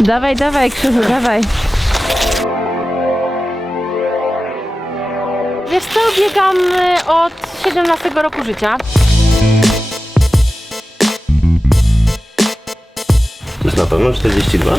Dawaj, dawaj, Krzychu, dawaj. Wiesz co, biegam y, od 17 roku życia. To jest na pewno 42?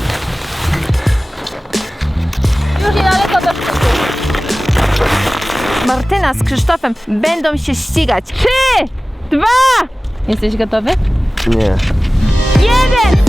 Już niedaleko do szczytu. Martyna z Krzysztofem będą się ścigać. Trzy, dwa. Jesteś gotowy? Nie. Jeden,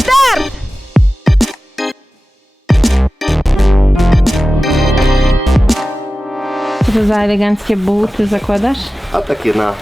Co to za eleganckie buty zakładasz? A takie na,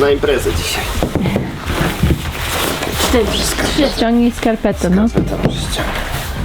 na imprezę dzisiaj. Ściągnij skarpetę, no. Tam ściągnę.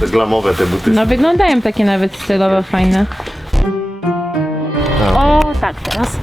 Te glamowe te buty. No wyglądają takie nawet stylowo fajne. O, tak, teraz.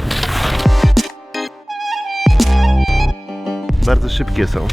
Bardzo szybkie są.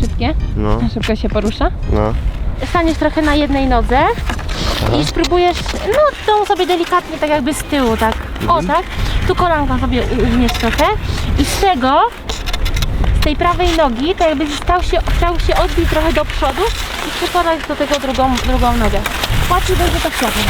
Szybkie? No, Szybko się porusza? no. Staniesz trochę na jednej nodze i spróbujesz, no tą sobie delikatnie tak jakby z tyłu, tak. O, tak. Tu kolanką sobie ugniesz trochę i z tego, z tej prawej nogi, tak jakbyś stał się, chciał się odbić trochę do przodu i przykładać do tego drugą, drugą nogę. Łatwiej będzie to wsiadać.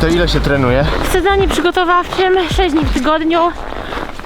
To ile się trenuje? W sezonie przygotowawczym 6 dni w tygodniu,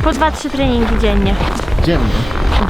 po 2-3 treningi dziennie. Dziennie.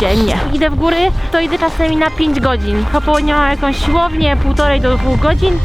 Dziennie. Idę w góry, to idę czasami na 5 godzin. Po południu mam jakąś siłownię, półtorej do dwóch godzin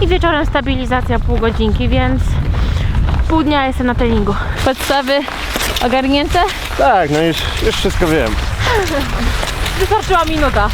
i wieczorem stabilizacja pół godzinki, więc pół dnia jestem na treningu. Podstawy ogarnięte? Tak, no już, już wszystko wiem. Wystarczyła minuta.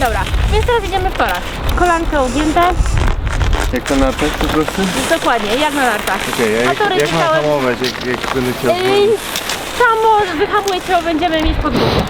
Dobra, więc teraz idziemy w torach. Kolanka ugięte, Jak to nartać po prostu? dokładnie, jak na nartach. Okej, A jak, jak mam widziałem- hamować, jak, jak będę chciał... Samo wyhamujecie, będziemy mieć pod górę.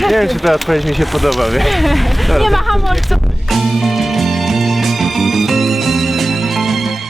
Nie wiem, czy ta odpowiedź mi się podoba, wie? Nie ma hamulców.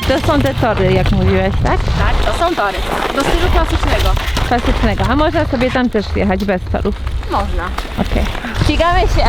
To są te tory, jak mówiłeś, tak? Tak, to są tory. Do stylu klasycznego. Klasycznego. A można sobie tam też jechać bez torów. Można. Okej. Ścigamy się!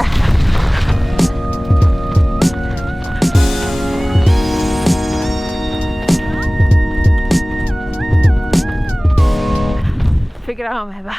Wygrałam chyba.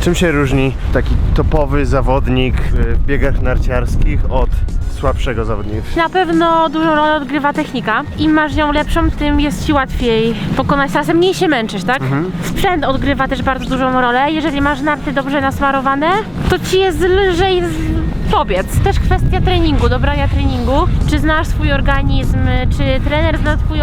Czym się różni taki topowy zawodnik w biegach narciarskich od słabszego zawodnika? Na pewno dużą rolę odgrywa technika. Im masz ją lepszą, tym jest ci łatwiej pokonać trasę. Mniej się męczysz, tak? Sprzęt odgrywa też bardzo dużą rolę. Jeżeli masz narty dobrze nasmarowane, to ci jest lżej z- pobiec. Też kwestia treningu, dobrania treningu. Czy znasz swój organizm, czy trener zna twój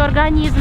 organizm.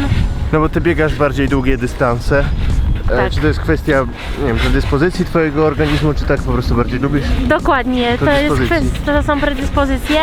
No bo ty biegasz bardziej długie dystanse. E, Tak. Czy to jest kwestia, nie wiem, predyspozycji twojego organizmu, czy tak po prostu bardziej lubisz? Dokładnie, to, jest Predyspozycji. kwestia, to są predyspozycje.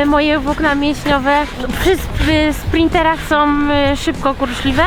Yy, moje włókna mięśniowe przy sp- sprinterach są y, szybko kurczliwe,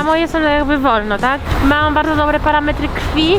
a moje są jakby wolno, tak? Mam bardzo dobre parametry krwi,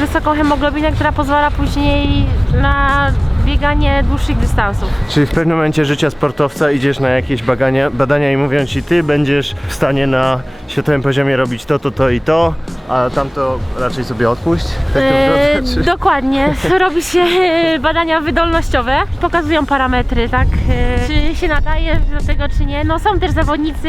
wysoką hemoglobinę, która pozwala później na bieganie dłuższych dystansów. Czyli w pewnym momencie życia sportowca idziesz na jakieś bagania, badania i mówią ci, ty będziesz w stanie na światowym poziomie robić to, to, to i to, a tamto raczej sobie odpuść? Tak to wygląda? Czy... dokładnie, robi się yy, badania wydolnościowe, pokazują parametry, tak, yy, czy się nadaje do tego, czy nie. No są też zawodnicy,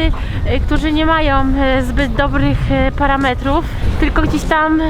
yy, którzy nie mają zbyt dobrych parametrów, tylko gdzieś tam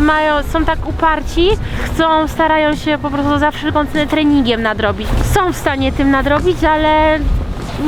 mają, są tak uparci, chcą, starają się po prostu za wszelką cenę treningiem nadrobić. Są w stanie tym nadrobić, ale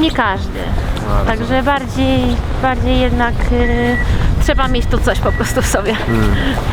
nie każdy. Także bardziej, bardziej jednak yy, trzeba mieć tu coś po prostu w sobie.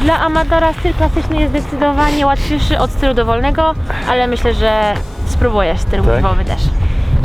Dla amatora styl klasyczny jest zdecydowanie łatwiejszy od stylu dowolnego, ale myślę, że spróbujesz styl Tak? też.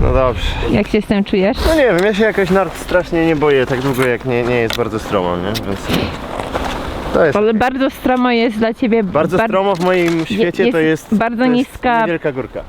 No dobrze. Jak się z tym czujesz? No nie wiem, ja się jakoś nart strasznie nie boję tak długo jak nie, nie jest bardzo stromo, nie? Więc to jest Ale bardzo stromo jest dla ciebie. bardzo bar- stromo w moim świecie jest to jest bardzo to jest niska- niewielka górka.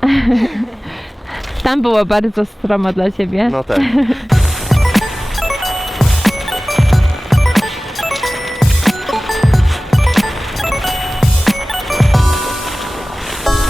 Tam było bardzo stromo dla ciebie. No tak.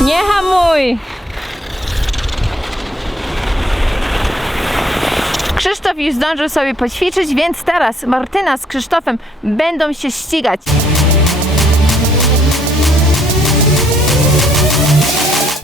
Nie hamuj! Krzysztof już zdążył sobie poćwiczyć, więc teraz Martyna z Krzysztofem będą się ścigać.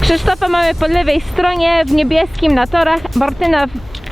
Krzysztofa mamy po lewej stronie w niebieskim na torach, Martyna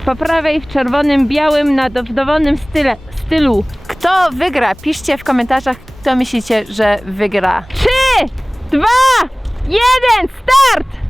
po prawej w czerwonym, białym na dowolnym style, stylu Kto wygra? Piszcie w komentarzach, kto myślicie, że wygra. 3, 2, 1, start!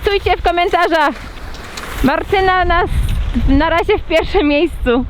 Kibicujcie w komentarzach. Martyna nas na razie w pierwszym miejscu.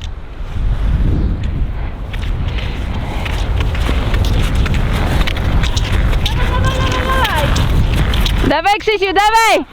Dawaj Krzysiu! Dawaj!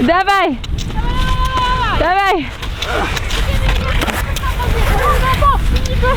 Dawaj! Dawaj!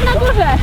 na górze!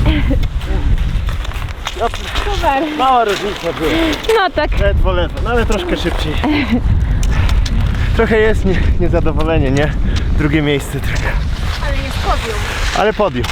Super! Mała różnica była. No tak. Ledwo, ledwo, no ale troszkę szybciej. Trochę jest nie, niezadowolenie, nie? Drugie miejsce tylko. Ale jest podium. Ale podium.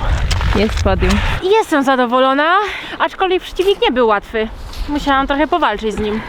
Jest podium. I Jestem zadowolona, aczkolwiek przeciwnik nie był łatwy. Musiałam trochę powalczyć z nim.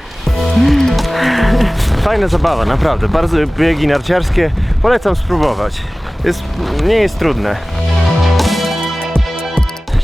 Fajna zabawa, naprawdę. Bardzo biegi narciarskie. Polecam spróbować. Jest, nie jest trudne.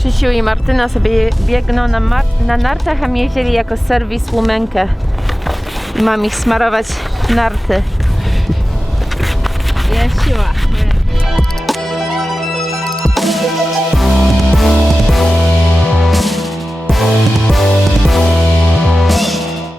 Krzysiu i Martyna sobie biegną na, na nartach, a mnie wzięli jako serwis łumenkę. Mam ich smarować narty. Jest siła.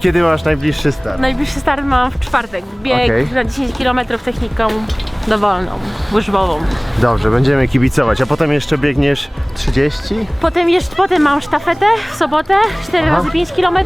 Kiedy masz najbliższy start? Najbliższy start mam w czwartek. Bieg Okej. na 10 km techniką dowolną, łyżwową. Dobrze, będziemy kibicować. A potem jeszcze biegniesz 30? Potem jeszcze potem mam sztafetę w sobotę, 4 Aha. razy 5 km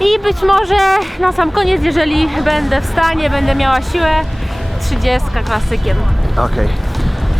i być może na sam koniec, jeżeli będę w stanie, będę miała siłę, 30 klasykiem. Okej.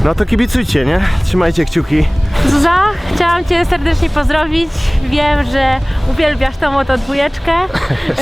No to kibicujcie, nie? Trzymajcie kciuki. Zuza, chciałam Cię serdecznie pozdrowić. Wiem, że uwielbiasz tą oto dwójeczkę.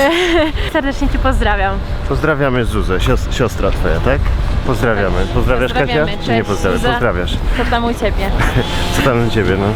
serdecznie Cię pozdrawiam. Pozdrawiamy Zuzę, sios- siostra twoja, tak? Pozdrawiamy. Pozdrawiasz Pozdrawiamy. Kasia? Czy nie Cześć, pozdrawiasz? Zuza. Pozdrawiasz. Co tam u Ciebie? Co tam u ciebie, no?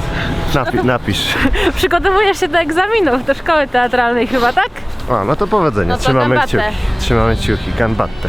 Napi- napisz. Przygotowujesz się do egzaminów do szkoły teatralnej chyba, tak? A, no to powodzenia. No to Trzymamy gambatte. kciuki. Trzymamy kciuki. Ganbatte.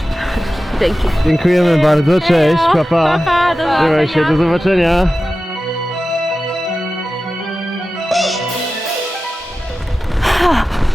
Dzięki. Dziękujemy bardzo. Cześć. Pa, pa. Pa, do Trzymaj się. Do zobaczenia.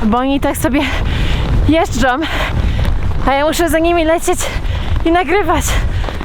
Bo oni tak sobie jeżdżą, a ja muszę za nimi lecieć i nagrywać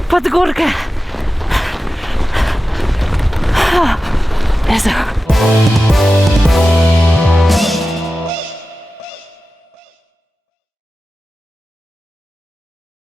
pod górkę. Jezu.